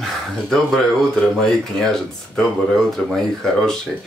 Доброе утро, мои княженцы, доброе утро, мои хорошие.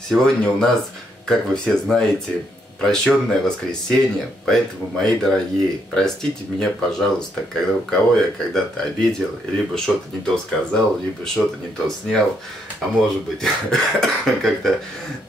Сегодня у нас, как вы все знаете, прощенное воскресенье, поэтому, мои дорогие, простите меня, пожалуйста, когда, у кого я когда-то обидел, либо что-то не то сказал, либо что-то не то снял, а может быть, как-то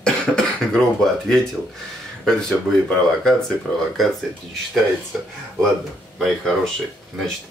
грубо ответил. Это все были провокации, провокации, это не считается. Ладно, мои хорошие, значит,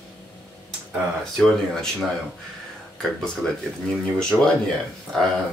сегодня я начинаю, как бы сказать, это не, не выживание, а,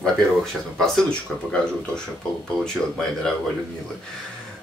во-первых, сейчас мы посылочку я покажу, то, что получил от моей дорогой Людмилы.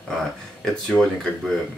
А, это сегодня как бы,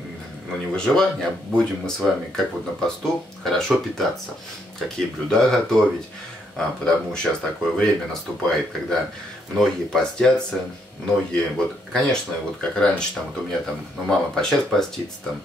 ну не выживание, а будем мы с вами, как вот на посту, хорошо питаться, какие блюда готовить, а, потому что сейчас такое время наступает, когда многие постятся, многие, вот, конечно, вот как раньше, там, вот у меня там, ну, мама по сейчас постится, там,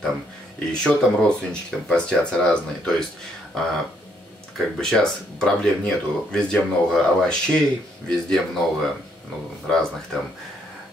там, и еще там родственнички там постятся разные. То есть, а, как бы сейчас проблем нету. Везде много овощей, везде много ну, разных там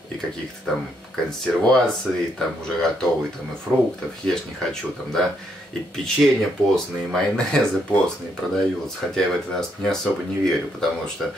и каких-то там консерваций, там уже готовые там и фруктов, ешь не хочу там, да, и печенье постные, и майонезы постные продаются, хотя я в это не особо не верю, потому что,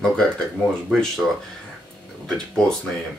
ну как так может быть, что вот эти постные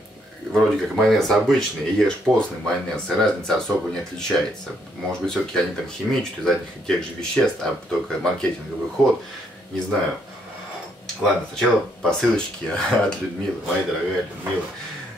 вроде как майонез обычный, и ешь постный майонез, и разница особо не отличается. Может быть, все-таки они там химичат из одних и тех же веществ, а только маркетинговый ход, не знаю. Ладно, сначала посылочки от Людмилы, моя дорогая Людмила.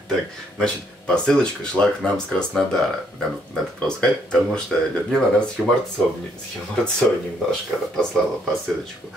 Так, значит, посылочка шла к нам с Краснодара. Надо, надо просто сказать, потому что Людмила она с юморцом, с юморцой немножко послала посылочку.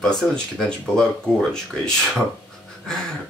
Посылочки, значит, была курочка еще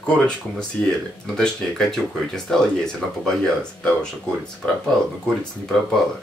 Курочку мы съели. Ну, точнее, Катюху ведь не стала есть, она побоялась того, что курица пропала, но курица не пропала.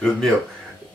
Людмил,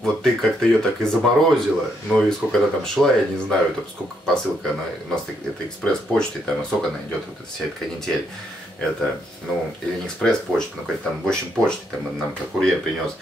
вот ты как-то ее так и заморозила, ну и сколько она там шла, я не знаю, там, сколько посылка, она, у нас это экспресс-почты, там, и сколько она идет, вот эта вся эта канитель. Это, ну, или не экспресс-почта, ну, какой-то там, в общем, почты, там, нам как курьер принес.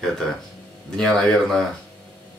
Это дня, наверное,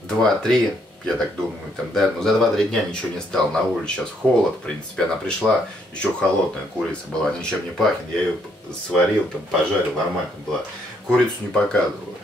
два-три, я так думаю, там, да, но за 2-3 дня ничего не стало, на улице сейчас холод, в принципе, она пришла, еще холодная курица была, ничем не пахнет, я ее сварил, там, пожарил, нормально была, курицу не показываю.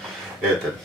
Это,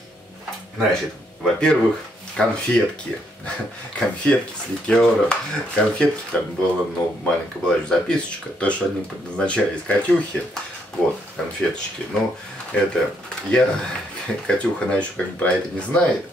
значит, во-первых, конфетки, конфетки с ликером, конфетки, там было, ну, маленькая была еще записочка, то, что они предназначались Катюхе, вот, конфеточки, ну, это, я, Катюха, она еще как бы про это не знает,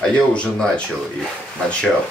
а я уже начал их, начал.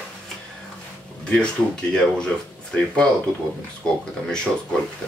Две штуки я уже втрепал, тут вот сколько там, еще сколько-то.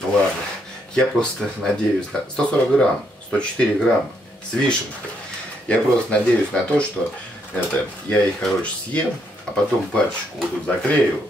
Ну ладно, я просто надеюсь на 140 грамм, 104 грамма с вишенкой. Я просто надеюсь на то, что это, я их, короче, съем, а потом пачечку вот тут заклею,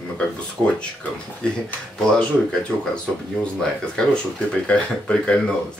ну, как бы скотчиком, и положу, и Катюха особо не узнает. Это хорошо, ты приколь... прикольнулась,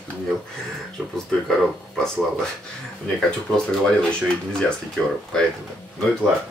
что пустую коробку послала. Мне Катюх просто говорила, еще и нельзя с ликером, поэтому. Ну, это ладно.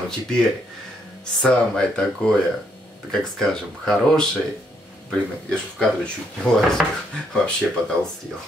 Но теперь самое такое, как скажем, хорошее, блин, я же в кадре чуть не лазил, вообще потолстел.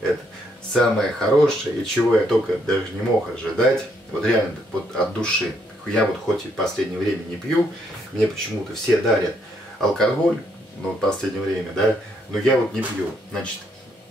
Это самое хорошее, и чего я только даже не мог ожидать, вот реально вот от души, я вот хоть и в последнее время не пью, мне почему-то все дарят алкоголь, ну, в последнее время, да, но я вот не пью. Значит,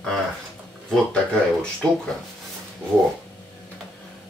а, вот такая вот штука, во,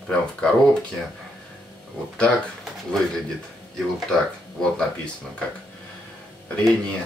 прям в коробке, вот так выглядит, и вот так, вот написано, как Рени,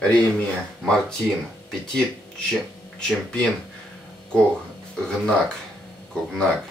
Реми, Мартин, Петит, Чемпин, Когнак, Когнак.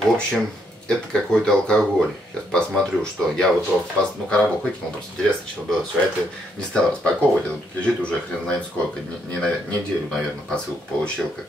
В общем, это какой-то алкоголь. Сейчас посмотрю, что. Я вот ну, коробок выкинул, просто интересно, что было все. Это не стал распаковывать, это тут лежит уже хрен знает сколько, не, не неделю, наверное, посылку получил, как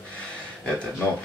это. Но,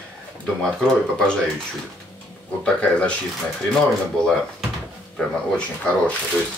думаю, открою, попожаю чуть. Вот такая защитная хреновина была, прямо очень хорошая. То есть,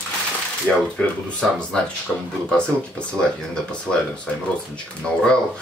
я вот теперь буду сам знать, кому буду посылки посылать. Я иногда посылаю своим родственничкам на Урал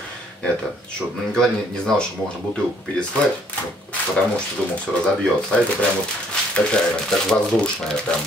это, что, ну, никогда не, не знал, что можно бутылку переслать, ну, потому что думал, все разобьется. А это прям вот такая, как воздушная, прям,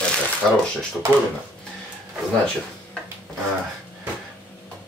это, хорошая штуковина. Значит, а,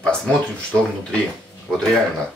посмотрим, что внутри. Вот реально,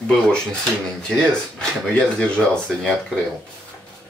был очень сильный интерес, но я сдержался, не открыл.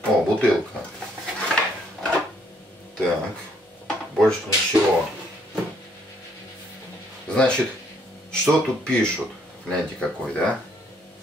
О, бутылка. Так, больше ничего. Значит, что тут пишут? Гляньте какой, да?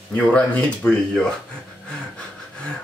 Не уронить бы ее.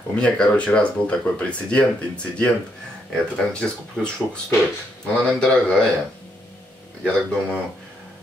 У меня, короче, раз был такой прецедент, инцидент. Это там тебе сколько штука стоит? Ну, она, наверное, дорогая. Я так думаю,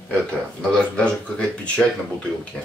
это, ну, даже, даже какая-то печать на бутылке.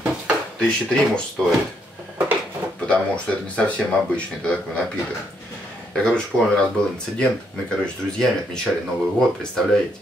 Тысячи три, может, стоит. Потому что это не совсем обычный это такой напиток. Я, короче, помню, раз был инцидент. Мы, короче, с друзьями отмечали Новый год, представляете?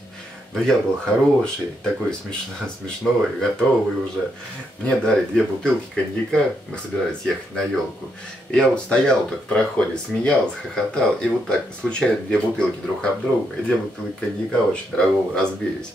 Но я был хороший, такой смешно, смешной, готовый уже. Мне дали две бутылки коньяка, мы собирались ехать на елку. Я вот стоял так в проходе, смеялся, хохотал, и вот так случайно две бутылки друг об друга, и две бутылки коньяка очень дорогого разбились.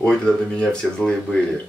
Ой, тогда на меня все злые были.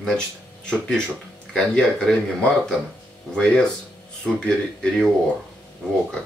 Значит, что пишут? Коньяк Реми Мартин ВС Супериор. Во как.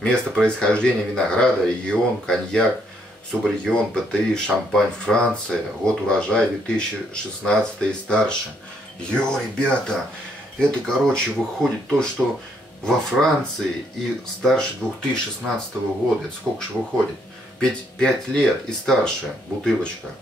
Место происхождения винограда, регион, коньяк, субрегион ПТИ, Шампань, Франция, год урожая 2016 и старше. Йо, ребята, это, короче, выходит то, что во Франции и старше 2016 года. Сколько же выходит? 5, 5 лет и старше бутылочка.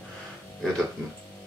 Этот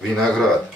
виноград.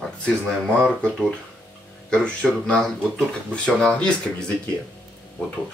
Акцизная марка тут. Короче, все тут на, вот тут как бы все на английском языке. Вот тут.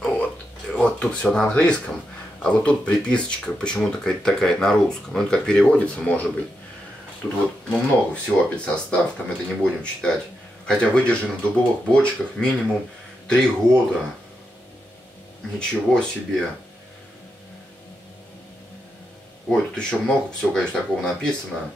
Вот, вот тут все на английском. А вот тут приписочка почему-то какая-то такая на русском. Ну, это как переводится, может быть. Тут вот ну, много всего опять состав, там это не будем читать. Хотя выдержано в дубовых бочках минимум три года. Ничего себе. Ой, тут еще много всего, конечно, такого написано.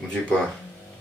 Ну, типа,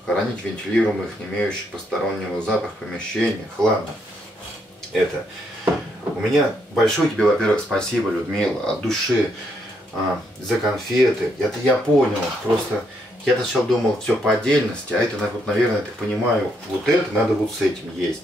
хоронить вентилируемых, не имеющих постороннего запаха помещениях. Ладно, это у меня большое тебе, во-первых, спасибо, Людмила, от души а, за конфеты. Это я понял, просто я сначала думал все по отдельности, а это, вот, наверное, так понимаю, вот это надо вот с этим есть.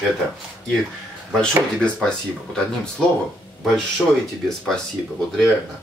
Это. И большое тебе спасибо. Вот одним словом, большое тебе спасибо. Вот реально.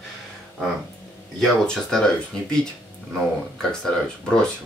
А, я вот сейчас стараюсь не пить, но как стараюсь, бросил.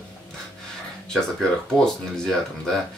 Сейчас, во-первых, пост нельзя там, да,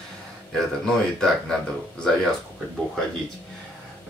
это, ну и так надо завязку как бы уходить.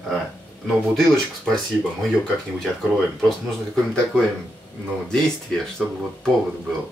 А, но бутылочку спасибо, мы ее как-нибудь откроем. Просто нужно какое-нибудь такое ну, действие, чтобы вот повод был.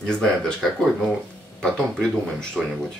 Не знаю даже какой, но потом придумаем что-нибудь.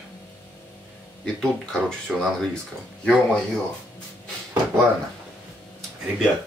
И тут, короче, все на английском. Ё-моё. Ладно. Ребят,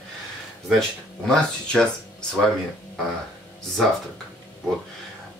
значит, у нас сейчас с вами а, завтрак. Вот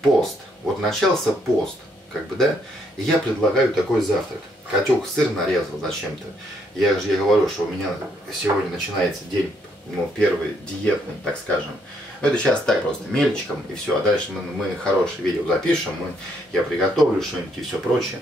пост. Вот начался пост, как бы, да? И я предлагаю такой завтрак. Котек сыр нарезал зачем-то. Я же я говорю, что у меня сегодня начинается день, ну, первый диетный, так скажем. Но это сейчас так просто, мельчиком и все. А дальше мы, мы хорошее видео запишем, мы, я приготовлю что-нибудь и все прочее.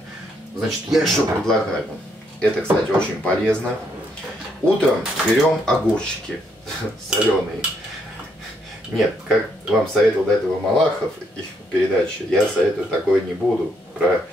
Значит, я что предлагаю? Это, кстати, очень полезно. Утром берем огурчики соленые. Нет, как вам советовал до этого Малахов и передачи, я советую такое не буду. Про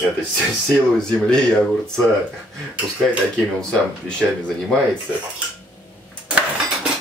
это силу земли и огурца. Пускай такими он сам вещами занимается.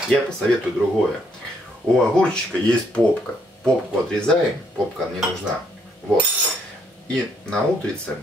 Я посоветую другое. У огурчика есть попка. Попку отрезаем, попка не нужна. Вот. И на утрице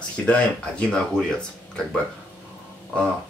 съедаем один огурец. Как бы а,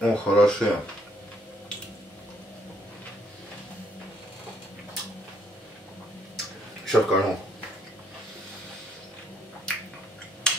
О, хорошо. Скажу.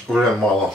Уже мало.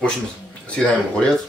В общем, съедаем огурец,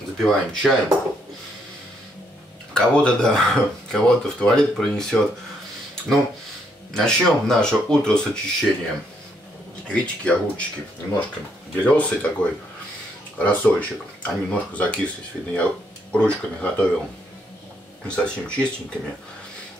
запиваем чаем. Кого-то, да, кого-то в туалет пронесет. Ну, начнем наше утро с очищения. Видите, огурчики немножко белесый такой рассольчик. Они немножко закислись, видно, я ручками готовил не совсем чистенькими.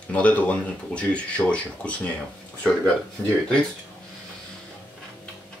Но от этого они получились еще очень вкуснее. Все, ребят, 9.30.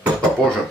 Попозже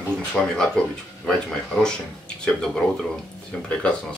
будем с вами готовить. Давайте, мои хорошие. Всем доброго утра. Всем прекрасного